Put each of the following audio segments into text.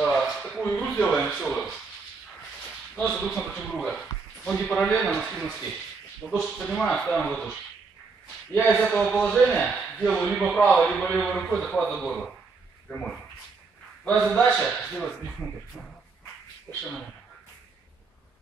э, такую игру сделаем веселую. Ноги друг напротив друга. Ноги параллельно, носки носки. Ладошки поднимаем, ставим ладошки. Я из этого положения делаю либо правой, либо левой рукой захват за горло. Прямой. Твоя задача сделать внутрь. Совершенно верно.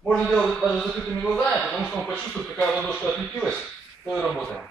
Можно делать даже закрытыми глазами, потому что он почувствует, какая ладошка отлепилась, то и работаем.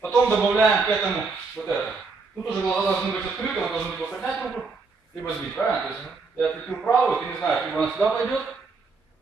Потом добавляем к этому вот это. Тут уже глаза должны быть открыты, он должен либо поднять руку, сбить, правильно? То есть я отлепил правую, ты не знаешь, либо она сюда пойдет,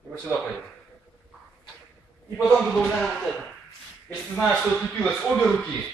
либо сюда пойдет. И потом добавляем вот это. Если ты знаешь, что отлепилось обе руки,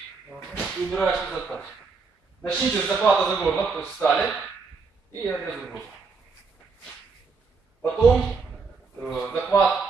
ты убираешь назад так. Начните с захвата за горло, то есть встали, и я держу руку. Потом э, захват,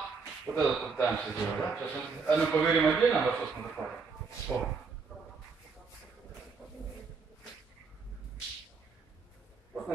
вот этот попытаемся сделать, да? Сейчас мы, а мы поговорим отдельно об отцовском захвате.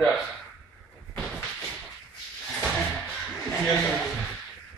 Повторяйся.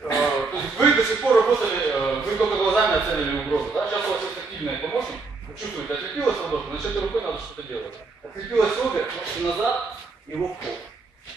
Э, То есть вы до сих пор работали, э, вы только глазами оценили угрозу, да? Сейчас у вас есть активный помощник, вы чувствуете, отлепилась ладошка, значит рукой надо что-то делать. Отлепилась обе, ножки назад, его в пол.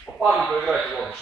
Попарно поиграйте меня.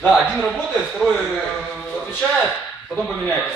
Да, один работает, второй э, отвечает, потом поменяете.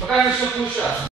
Пока не начнет получаться.